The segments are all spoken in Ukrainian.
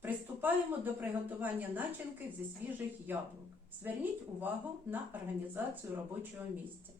Приступаємо до приготування начинки зі свіжих яблук. Зверніть увагу на організацію робочого місця.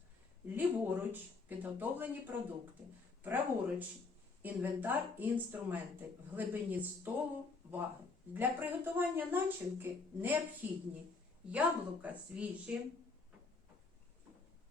Ліворуч підготовлені продукти, праворуч інвентар і інструменти, в глибині столу ваги. Для приготування начинки необхідні яблука свіжі,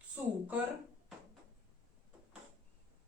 цукор,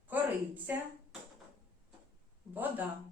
кориця, вода.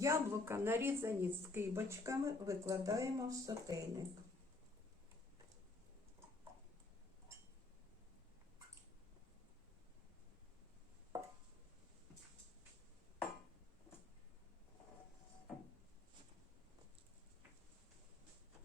Яблука, нарізані скибочками, викладаємо в сотейник.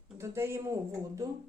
Додаємо воду.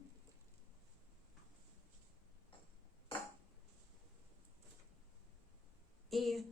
І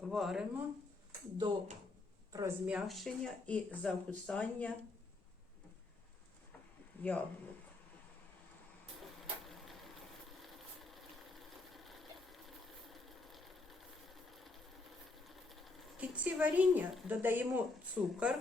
варимо до розм'якшення і загусання яблук. В кінці варіння додаємо цукор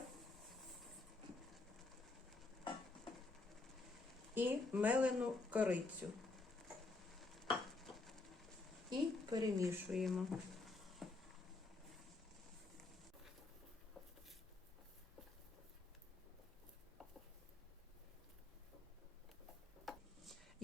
і мелену корицю. І перемішуємо.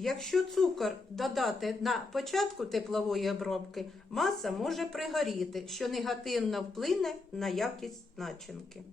Якщо цукор додати на початку теплової обробки, маса може пригоріти, що негативно вплине на якість начинки.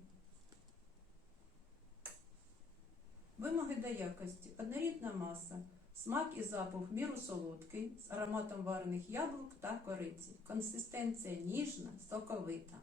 Вимоги до якості. Однорідна маса. Смак і запах міру солодкий, з ароматом варених яблук та кориці. Консистенція ніжна, соковита.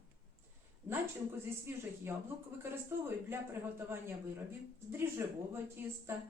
Начинку зі свіжих яблук використовують для приготування виробів з дріжджового тіста,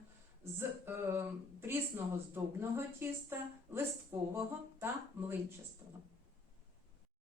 з е, прісного здобного тіста, листкового та млинчастого.